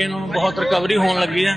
ਇਹਨਾਂ ਬਹੁਤ ਰਿਕਵਰੀ ਹੋਣ ਲੱਗੀ ਹੈ।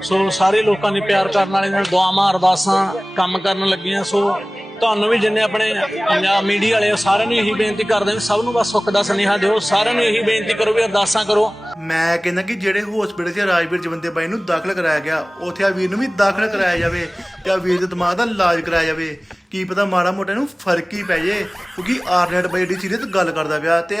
ਸੋ ਸਾਰੇ ਲੋਕਾਂ ਦੇ ਪਿਆਰ ਕਰਨ ਵਾਲੇ ਨਾਲ ਦੁਆਵਾਂ, ਅਰਦਾਸਾਂ ਕੰਮ ਕਰਨ ਲੱਗੀਆਂ। ਸੋ ਤੁਹਾਨੂੰ ਵੀ ਜਿੰਨੇ ਆਪਣੇ ਪੰਜਾਬ ਮੀਡੀਆ ਵਾਲੇ ਸਾਰਿਆਂ ਨੂੰ ਇਹੀ ਬੇਨਤੀ ਕਰਦੇ ਹਾਂ ਸਭ ਨੂੰ ਬਸ ਸੁੱਖ ਦਾ ਸੁਨੇਹਾ ਦਿਓ। ਸਾਰਿਆਂ ਨੂੰ ਇਹੀ ਬੇਨਤੀ ਕਰੋ ਵੀ ਅਰਦਾਸਾਂ ਕਰੋ। ਮੈਂ ਕਹਿੰਦਾ ਕਿ ਜਿਹੜੇ ਹਸਪੀਟਲ 'ਚ ਰਾਜਵੀਰ ਜਵੰਦੇ ਬਾਈ ਨੂੰ ਦਾਖਲ ਕਰਾਇਆ ਗਿਆ, ਉੱਥੇ ਆ ਵੀਰ ਨੂੰ ਵੀ ਦਾਖਲ ਕਰਾਇਆ ਜਾਵੇ ਤੇ ਆ ਵੀਰ ਦੇ ਦਿਮਾਗ ਦਾ ਇਲਾਜ ਕਰਾਇਆ ਜਾਵੇ। ਕੀ ਪਤਾ ਮਾੜਾ ਮੋਟਾ ਨੂੰ ਫ਼ਰਕ ਹੀ ਪੈ ਜੇ, ਕਿਉਂਕਿ ਆਰਨੈਟ ਬਾਈ ਏਡੀ ਸੀਰੀਅਸ ਗੱਲ ਕਰਦਾ ਪਿਆ ਤੇ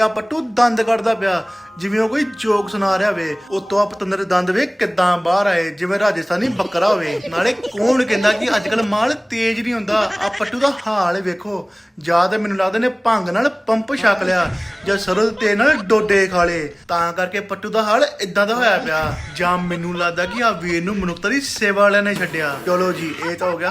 ਆ ਪੱਟੂ ਦੰਦ ਕੱਢਦਾ ਪਿਆ। ਜਿਵੇਂ ਉਹ ਕੋਈ ਜੋਕ ਸੁਣਾ ਰਿਹਾ ਹੋਵੇ, ਉਤੋਂ ਆ ਪਤੰਦਰ ਦੇ ਦੰਦ ਵੇ ਕਿੱਦਾਂ ਬਾਹਰ ਆਏ, ਜਿਵੇਂ ਰਾਜਸਥਾਨੀ ਬੱਕਰਾ ਹੋਵੇ, ਨਾਲੇ ਕੌਣ ਕਹਿੰਦਾ ਕਿ ਅੱਜ ਕੱਲ ਮਾਲ ਤੇਜ਼ ਨਹੀਂ ਹੁੰਦਾ ਆ ਪੱਟੂ ਦਾ ਹਾਲ ਵੇਖੋ। ਜਾਂ ਤੇ ਮੈਨੂੰ ਲੱਗਦਾ ਨੇ ਭੰਗ ਨਾਲ ਪੰਪ ਛਕ ਲਿਆ, ਜਾਂ ਸਰਲ ਤੇ ਨਾਲ ਡੋਡੇ ਖਾ ਲਏ। ਤਾਂ ਕਰਕੇ ਪੱਟੂ ਦਾ ਹਾਲ ਇਦਾਂ ਦਾ ਹੋਇਆ ਪਿਆ। ਜਾਂ ਮੈਨੂੰ ਲੱਗਦਾ ਕਿ ਆ ਵੀਰ ਨੂੰ ਮਨੁੱਖਤਾ ਦੀ ਸੇਵਾ ਵਾਲਿਆਂ ਨੇ ਛੱਡਿਆ। ਚਲੋ ਜੀ, ਇਹ ਤਾਂ ਹੋ ਗਿਆ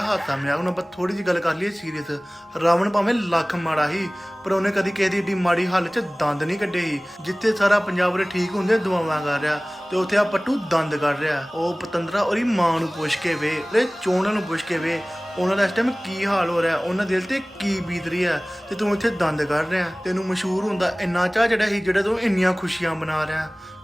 ਹਾਸਾ ਮਜ਼ਾਕ। ਹੁਣ ਆਪਾਂ ਥੋੜੀ ਜਿਹੀ ਗੱਲ ਕਰ ਲਈਏ ਸੀਰੀਅਸ ਰਾਵਣ ਭਾਵੇਂ ਲੱਖ ਮਾੜਾ ਸੀ ਪਰ ਉਹਨੇ ਕਦੀ ਕਿਸੇ ਦੀ ਏਡੀ ਮਾੜੀ ਹਾਲਤ 'ਚ ਦੰਦ ਨਹੀਂ ਕੱਢੇ ਸੀ, ਜਿੱਥੇ ਸਾਰਾ ਪੰਜਾਬ ਦੇ ਠੀਕ ਹੁੰਦੇ ਦਵਾਵਾਂ ਕਰ ਰਿਹਾ। ਤੇ ਉੱਥੇ ਆ ਪੱਟੂ ਦੰਦ ਕੱਢ ਰਿਹਾ। ਉਹ ਪਤੰਦਰਾ ਉਹਦੀ ਮਾਂ ਨੂੰ ਪੁੱਛ ਕੇ ਵੇ, ਉਹਦੇ ਚੋਣਾਂ ਨੂੰ ਪੁੱਛ ਕੇ ਵੇ, ਉਹਨਾਂ ਦਾ ਇਸ ਟਾਈਮ ਕੀ ਹਾਲ ਹੋ ਰਿਹਾ, ਉਹਨਾਂ ਦਿਲ ਤੇ ਕੀ ਬੀਤ ਰਹੀ ਹੈ, ਤੇ ਤੂੰ ਇੱਥੇ ਦੰਦ ਕੱਢ ਰਿਹਾ। ਤੈਨੂੰ ਮਸ਼ਹੂਰ ਹੁੰਦਾ ਇੰਨਾ ਚਾਹ ਜਿਹੜਾ ਸੀ, ਜਿਹੜਾ ਤੂੰ ਇੰਨੀਆਂ ਖੁਸ਼ੀਆਂ ਮਨਾ ਰਿਹਾ।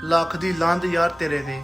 ਲੱਖ ਦੀ ਲਾਂਦ ਯਾਰ ਤੇਰੇ ਤੇ।